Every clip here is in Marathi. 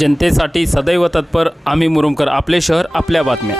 जनतेसाठी सदैव तत्पर आम्ही मुरुमकर आपले शहर आपल्या बातम्या.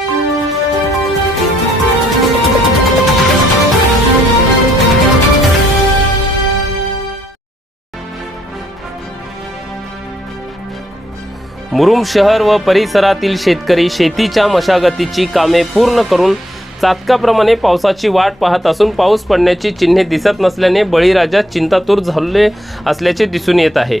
मुरुम शहर व परिसरातील शेतकरी शेतीच्या मशागतीची कामे पूर्ण करून चातकाप्रमाणे पावसाची वाट पाहत असून पाऊस पडण्याची चिन्हे दिसत नसल्याने बळीराजा चिंतातूर झाले असल्याचे दिसून येत आहे.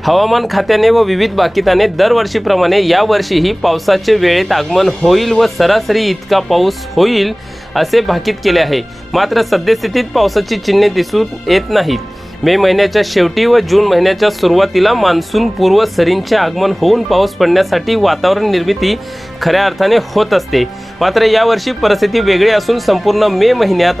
हवामान खात्याने व विविध बाकीताने दरवर्षीप्रमाणे यावर्षीही पावसाचे वेळेत आगमन होईल व सरासरी इतका पाऊस होईल असे भाकीत केले आहे. मात्र सद्यस्थितीत पावसाची चिन्हे दिसून येत नाहीत. मे महिन्याच्या शेवटी व जून महिन्याच्या सुरुवातीला मान्सून पूर्व सरींचे आगमन होऊन पाऊस पडण्यासाठी वातावरण निर्मिती खऱ्या अर्थाने होत असते. मात्र यावर्षी परिस्थिती वेगळी असून संपूर्ण मे महिन्यात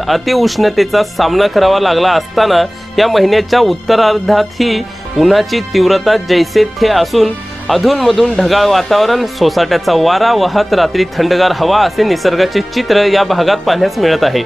अतिउष्णतेचा सामना करावा लागला असताना या महिन्याच्या उत्तरार्धातही उन्हाची तीव्रता जैसे थे असून अधूनमधून ढगाळ वातावरण सोसाट्याचा वारा वाहत रात्री थंडगार हवा असे निसर्गाचे चित्र या भागात पाहण्यास मिळत आहे.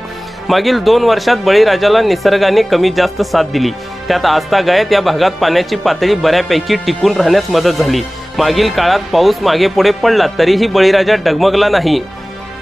मागील दोन वर्षात बळीराजाला निसर्गाने कमी जास्त साथ दिली. त्यात आजतागायत या भागात पाण्याची पातळी बऱ्यापैकी टिकून राहण्यास मदत झाली. मागील काळात पाऊस मागे पुढे पडला तरीही बळीराजा डगमगला नाही.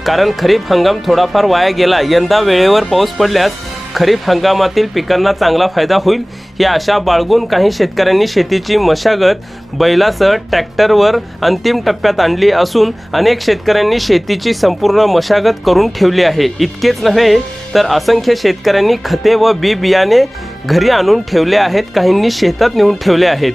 कारण खरीप हंगाम थोडाफार वाया गेला. यंदा वेळेवर पाऊस पडल्यास खरीप हंगामातील पिकांना चांगला फायदा होईल. ही आशा बाळगून काही शेतकऱ्यांनी शेतीची मशागत बैलासह ट्रॅक्टरवर अंतिम टप्प्यात आणली असून अनेक शेतकऱ्यांनी शेतीची संपूर्ण मशागत करून ठेवली आहे. इतकेच नव्हे तर असंख्य शेतकऱ्यांनी खते व बी बियाणे घरी आणून ठेवले आहेत काहींनी शेतात नेऊन ठेवले आहेत.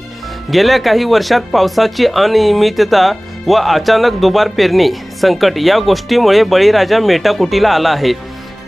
गेल्या काही वर्षात पावसाची अनियमितता व अचानक दुबार पेरणी संकट या गोष्टीमुळे बळीराजा मेटाकुटीला आला आहे.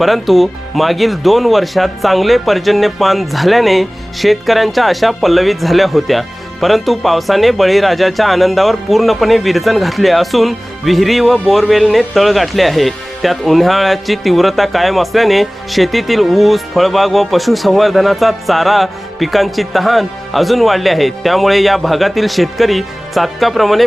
परंतु मागील दोन वर्षात चांगले पर्जन्यपान झाल्याने शेतकऱ्यांच्या आशा पल्लवित झाल्या होत्या. परंतु पावसाने बळीराजाच्या आनंदावर पूर्णपणे विरजन घातले असून विहिरी व बोरवेलने तळ गाठले आहे. त्यात उन्हाळ्याची तीव्रता कायम असल्याने शेतीतील ऊस फळबाग व पशुसंवर्धनाचा चारा पिकांची तहान अजून वाढली आहे. त्यामुळे या भागातील शेतकरी चातकाप्रमाणे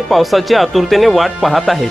पावसाची आतुरतेने वाट पाहत आहेत.